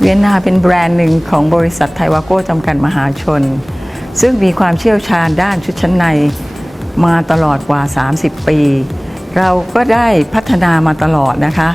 เวียนนาเป็นแบรนด์หนึ่งของบริษัทไทวาโก้จำกัดมหาชน ซึ่งมีความเชี่ยวชาญด้านชุดชั้นในมาตลอดกว่า 30 ปี เราก็ได้พัฒนามาตลอดนะคะ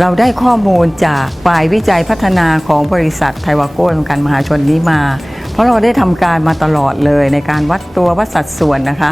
เราได้ข้อมูลจากฝ่ายวิจัยพัฒนาของบริษัทไทวาโก้จำกัดมหาชนนี้มา เพราะเราได้ทำการมาตลอดเลยในการวัดตัววัดสัดส่วนนะคะ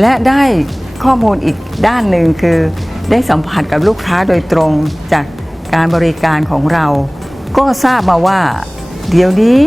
และได้ข้อมูลอีกด้านหนึ่งคือ ได้สัมผัสกับลูกค้าโดยตรงจากการบริการของเรา ก็ทราบมาว่า เดี๋ยวนี้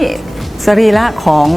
สรีระของ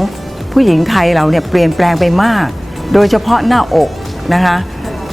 ผู้หญิงไทยเราเนี่ยเปลี่ยนแปลงไปมาก โดยเฉพาะหน้าอกนะคะ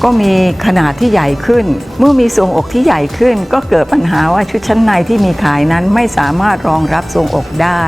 ก็มีขนาดที่ใหญ่ขึ้น เมื่อมีทรงอกที่ใหญ่ขึ้น ก็เกิดปัญหาว่าชุดชั้นในที่มีขายนั้นไม่สามารถรองรับทรงอกได้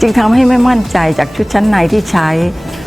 จึงทำให้ไม่มั่นใจจากชุดชั้นในที่ใช้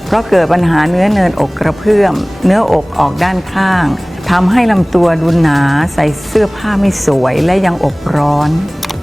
เพราะเกิดปัญหาเนื้อเนินอกกระเพื่อม เนื้ออกออกด้านข้างทำให้ลำตัวดูหนาใส่เสื้อผ้าไม่สวยและยังอกร้อน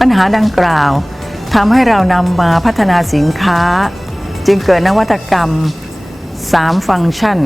ปัญหาดังกล่าวทำให้เรานำมาพัฒนาสินค้า จึงเกิดนวัตกรรม 3 ฟังก์ชัน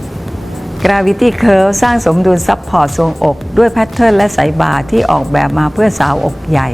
1. Gravity Curve สร้างสมดุลซับพอร์ตทรงอก ด้วยแพทเทิร์นและสายบาที่ออกแบบมาเพื่อสาวอกใหญ่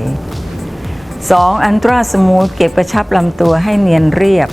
2. อันตราสมูทเก็บกระชับลำตัวให้เนียนเรียบ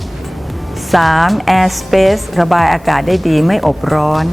3. Air Space ระบายอากาศได้ดีไม่อบร้อน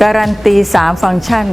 การันตี 3 ฟังก์ชัน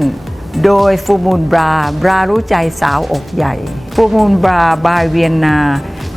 โดยฟูมูลบราบรารู้ใจสาวอกใหญ่ฟูมูลบราบายเวียนนา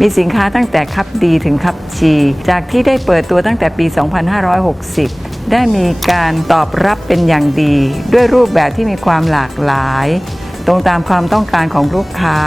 มีสินค้าตั้งแต่คับดีถึงคับชี จากที่ได้เปิดตัวตั้งแต่ปี 2560 ได้มีการตอบรับเป็นอย่างดี ด้วยรูปแบบที่มีความหลากหลาย ตรงตามความต้องการของลูกค้า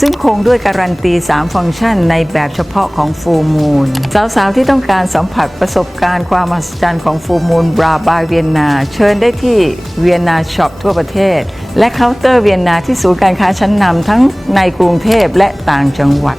ซึ่งคงด้วยการันตี 3 ฟังก์ชันในแบบเฉพาะของฟูมูลสาวๆ ที่ต้องการสัมผัสประสบการณ์ความมหัศจรรย์ของฟูมูลบราบายเวียนนา เชิญได้ที่เวียนนาช็อปทั่วประเทศ และเคาน์เตอร์เวียนนาที่ศูนย์การค้าชั้นนำทั้งในกรุงเทพและต่างจังหวัด